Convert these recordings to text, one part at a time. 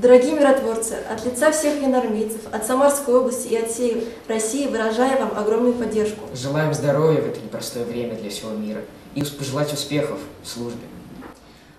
Дорогие миротворцы, от лица всех янармейцев, от Самарской области и от всей России выражаю вам огромную поддержку. Желаем здоровья в это непростое время для всего мира и пожелать успехов в службе.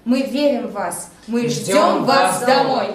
Мы верим в вас. Мы ждем вас домой.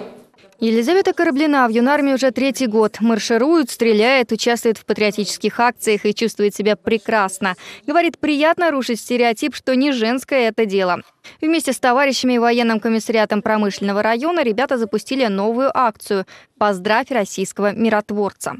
Елизавета Кораблина в юнармии уже третий год. Марширует, стреляет, участвует в патриотических акциях и чувствует себя прекрасно. Говорит, приятно рушить стереотип, что не женское это дело. Вместе с товарищами и военным комиссариатом промышленного района ребята запустили новую акцию «Поздравь российского миротворца».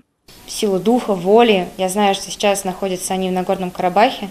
Силу духа, воли. Я знаю, что сейчас находятся они в Нагорном Карабахе.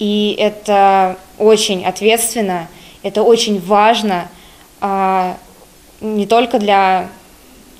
И это очень ответственно, это очень важно а, не только для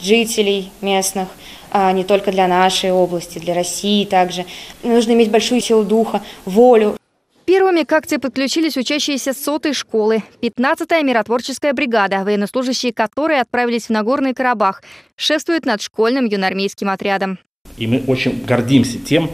жителей местных, а не только для нашей области, для России также. Нужно иметь большую силу духа, волю. Первыми к акции подключились учащиеся сотой школы. 15-я миротворческая бригада, военнослужащие которой отправились в Нагорный Карабах, шествует над школьным юнармейским отрядом. И мы очень гордимся тем,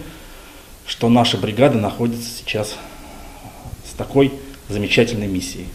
что наша бригада находится сейчас с такой замечательной миссией.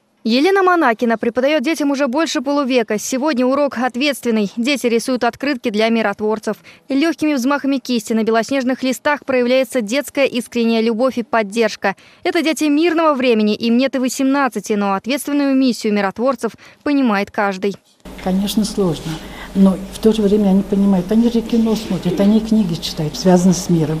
Елена Монакина преподает детям уже больше полувека. Сегодня урок ответственный. Дети рисуют открытки для миротворцев. Легкими взмахами кисти на белоснежных листах проявляется детская искренняя любовь и поддержка. Это дети мирного времени, им нет и 18, но ответственную миссию миротворцев понимает каждый. Конечно, сложно. Но в то же время они понимают, они же кино смотрят, они книги читают, связанные с миром.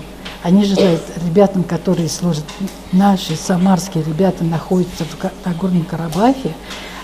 Они желают ребятам, которые служат, наши самарские ребята находятся в Нагорном Карабахе,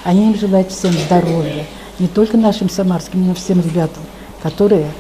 они им желают всем здоровья. Не только нашим самарским, но всем ребятам, которые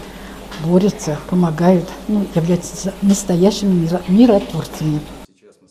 борются, помогают, ну, являются настоящими миротворцами.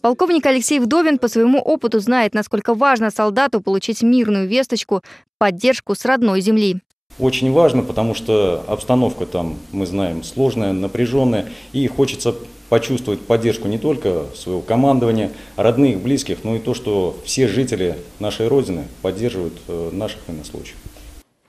Полковник Алексей Вдовин по своему опыту знает, насколько важно солдату получить мирную весточку, поддержку с родной земли. Очень важно, потому что обстановка там, мы знаем, сложная, напряженная, и хочется почувствовать поддержку не только своего командования, родных, близких, но и то, что все жители нашей Родины поддерживают э, наших военнослужащих.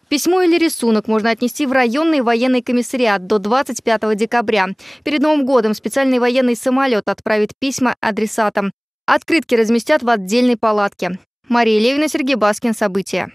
Письмо или рисунок можно отнести в районный военный комиссариат до 25 декабря. Перед Новым годом специальный военный самолет отправит письма адресатам. Открытки разместят в отдельной палатке. Мария Левина, Сергей Баскин. События.